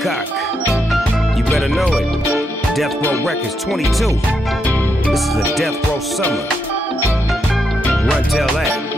Hancock. You better know it. Death Row Records 22. This is a Death Row summer. Run tell that.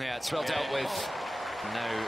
Yeah, it's well dealt with. No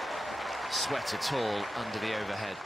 sweat at all under the overhead.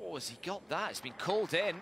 Oh, has he got that? It's been called in.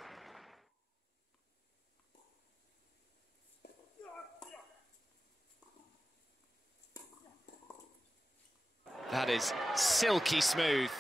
That is silky smooth.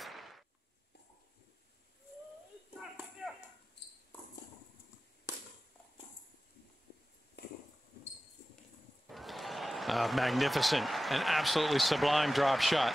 Magnificent, an absolutely sublime drop shot.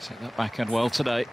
Set that backhand well today.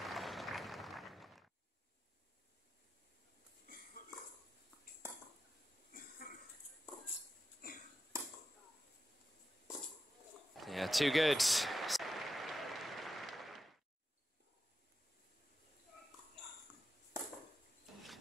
Too good.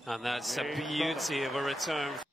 And that's a beauty of a return.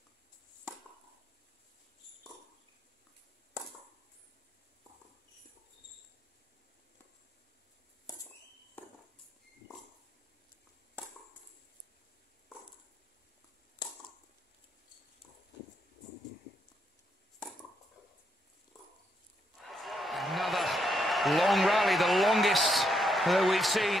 Long rally, the longest that we've seen.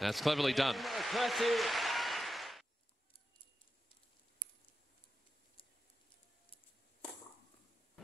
That's cleverly done.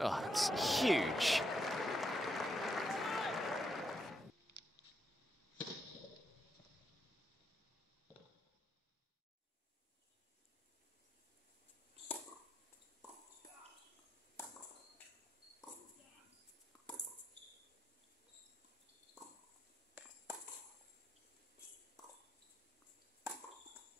Oh, it's huge.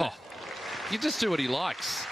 Oh, you just do what he likes.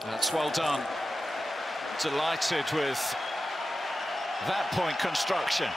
That's well done. Delighted with that point construction.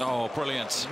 Oh, brilliant.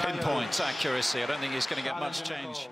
Pinpoint accuracy. I don't think he's going to get much change.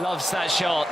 Loves that shot.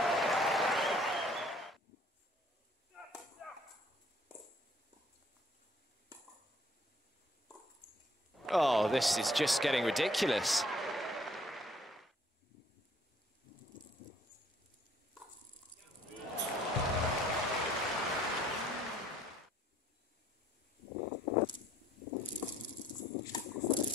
Oh, this is just getting ridiculous.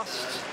Oh, just.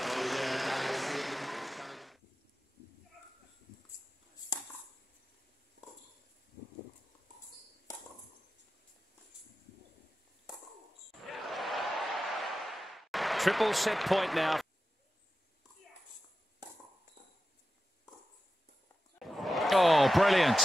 Triple set point now. Oh, brilliant.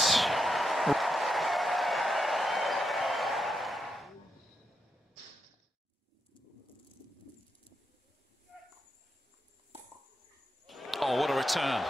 Oh, what a return.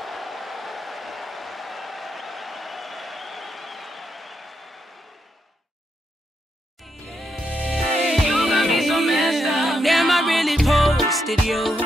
Damn, I really posted you.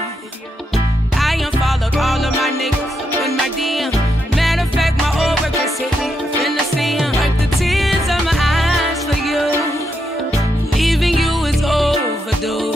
I unfollowed all of my niggas in my DM. Matter of fact, my old workers hit me. Finna see him. Wipe the tears of my eyes for you. Leaving you is overdue.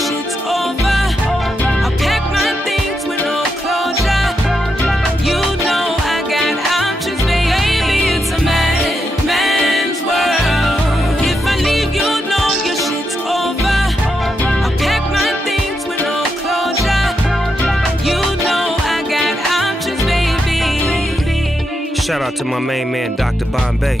To my main man, Dr. Bombay,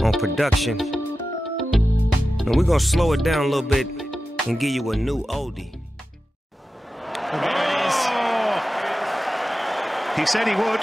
on production. And we're gonna slow it down a little bit and give you a new oldie. He said he would.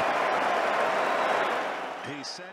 He said